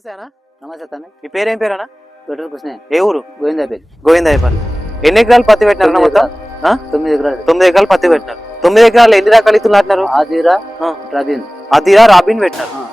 నమస్తే అన్న. నమస్తే తమ్మి. మీ పేరేం పేరు అన్న పెట్రోల్ కృష్ణ ఏ ఊరు? గోవిందాపల్లి గోవిందాయపల్లి. ఎన్ని ఎకరాలు పత్తి పెట్టినారు మొత్తం? ఆ? తొమ్మిది ఎకరాలు. తొమ్మిది ఎకరాలు పత్తి పెట్టినారు. తొమ్మిది ఎకరాలు ఎన్ని రకాలు ఇత్తులు నాటినారు? ఆదిరా ఆ. రబీన్. అదిరా రాబిన్ పెట్టినారు. ఆ.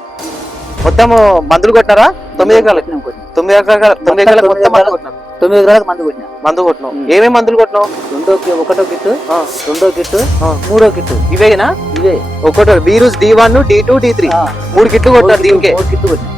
మొత్తం మందులు కొట్టినారా? తొమ్మిది ఎకరాలు. కొట్టినాం, కొట్టినాం. తొమ్మిది ఎకరాలు తొమ్మిది ఎకరాలు మొత్తం మందు కొట్టినారు. తొమ్మిది ఎకరాలకు మందు కొట్టినా. మందు కొట్టినావు ఉమ్. ఏమేమి మందులు కొట్టినావు రెండో కి- ఒకటో కిట్టు ఆ, రెండో కిట్టు ఆ. మూడో కిట్టు. ఇవేనా? ఇవే. ఒకటి వీరూస్ D one D two D three. ఆ. మూడు కిట్లు కొట్టారు కిట్టు- దీనికే. మూడు కిట్టు కొట్టినా.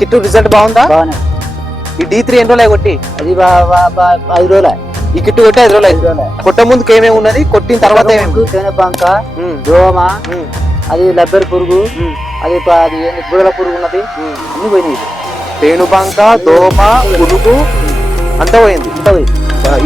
కిట్టు రిజల్ట్ బాగుందా? ఈ డి త్రీ ఎన్ని రోజులు కొట్టి? అది ఐదు రోజులే. ఈ కిట్టు కొట్టి ఐదు రోజులు. ఐదు రోజులే. కొట్ట ముందుకు ఏమేమి ఉన్నది? కొట్టిన తర్వాత ఏమేమి? తేనె బంక ఉమ్, దోమ అది లబ్బెర్ పురుగు అది అది బుడల పురుగు ఉన్నది. అన్ని పోయినాయి పేనుబంక దోమ పురుగు అంతా పోయింది. అంతా పోయి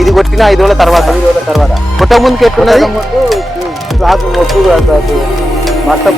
ఇది కొట్టిన ఐదు రోజుల తర్వాత. ఐదు రోజుల తర్వాత. కొట్ట ముందుకు ఎట్లున్నది ఆకు మొక్కు అది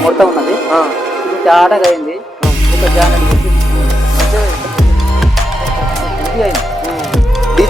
మొట్ట ఉన్నది. ఇది చాటగా అయింది. ఒక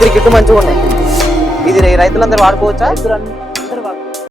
క్రికెట్ మంచిగా ఉన్నాయి ఇది రైతులందరూ వాడుకోవచ్చా?